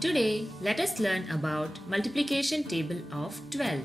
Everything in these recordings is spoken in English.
Today, let us learn about multiplication table of 12.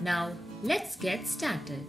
Now, let's get started.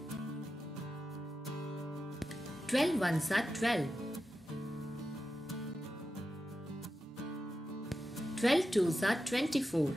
12 ones are 12. 12 twos are 24.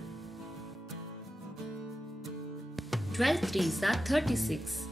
12 threes are 36.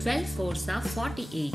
12 fours are 48.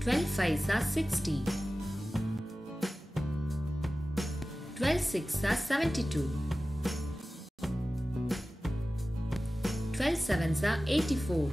12 fives are 60. 12 six are 72. 12 sevens are 84.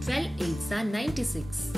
12 eights are 96.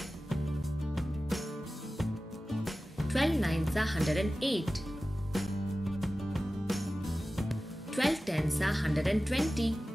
12 nines are 108. 12 tens are 120.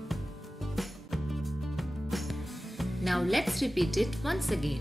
Now let's repeat it once again.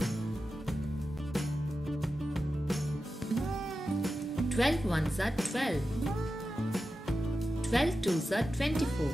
12 ones are 12. 12 twos are 24.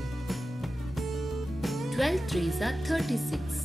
12 threes are 36.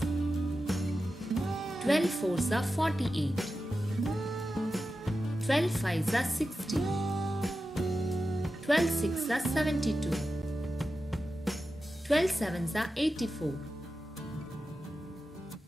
12 fours are 48. 12 fives are 60. 12 sixes are 72. 12 sevens are 84.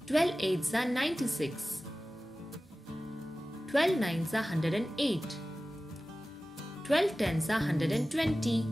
12 eights are 96. 12 nines are 108. 12 tens are 120.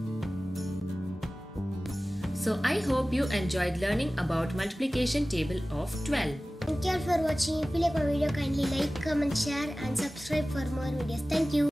So I hope you enjoyed learning about multiplication table of 12. Thank you all for watching. If you like my video, kindly like, comment, share and subscribe for more videos. Thank you.